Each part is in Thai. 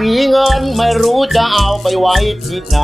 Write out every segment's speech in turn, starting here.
มีเงินไม่รู้จะเอาไปไว้ที่ไหน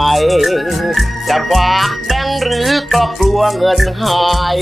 จะฝากแบงค์หรือก็กลัวเงินหาย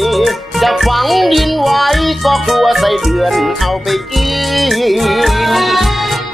จะฝังดินไว้ก็กลัวใส่เดือนเอาไปกิน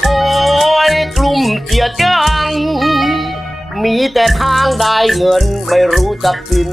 โอ้ยกลุ่มเจียดจัง มีแต่ทางได้เงินไม่รู้จักสิ้น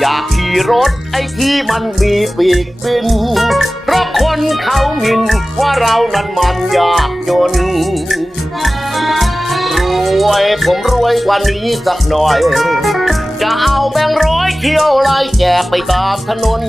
อยากขี่รถไอ้ที่มันมีปีกบิน เพราะคนเขามินว่าเรานั้นมันยากจน ผมรวยกว่านี้สักหน่อย จะเอาแบงค์ร้อยเที่ยวไล่แจกไปตามถนน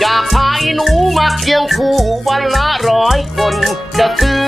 อยากพาไอ้หนูมาเคียงคู่วันละร้อยคน จะซื้อ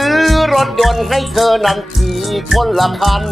รถยนต์ให้เธอนั้นขี่คนละคัน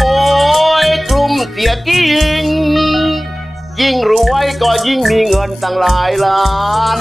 โอ้ยกลุ่มเสียจริง ยิ่งรวยก็ยิ่งมีเงินตั้งหลายล้าน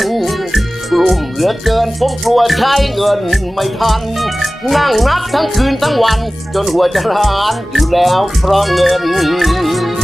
ลือเกินผมกลัวใช้เงินไม่ทัน นั่งนับทั้งคืนทั้งวัน จนหัวจะร้านอยู่แล้วเพราะเงิน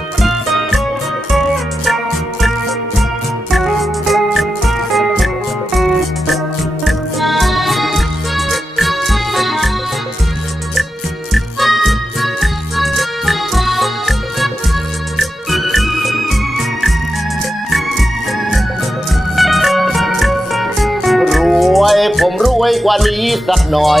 วย ผมรวยกว่านี้สักหน่อย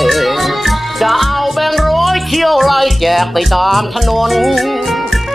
จะเอาแบงค์ร้อยเที่ยวไล่แจกไปตามถนน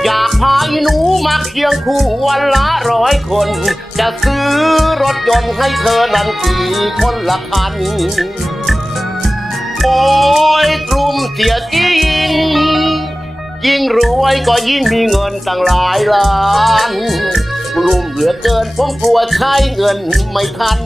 อยากพาอีหนูมาเคียงคู่วันละร้อยคน จะซื้อรถยนต์ให้เธอนั้นขี่คนละคัน โอ้ยกลุ่มเสียจริง ยิ่งรวยก็ยิ่งมีเงินตั้งหลายล้านกลุ่มเหลือเกินผมกลัวใช้เงินไม่ทัน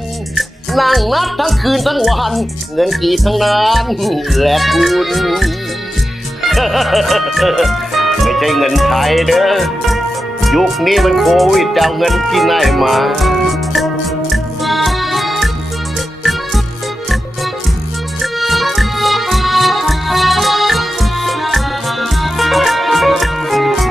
นั่งนับทั้งคืนทั้งวัน เงินกี่ทั้งนั้นแหละคุณ ไม่ใช่เงินไทยเด้อยุคนี้มันโควิดจะเอาเงินที่ไหนมา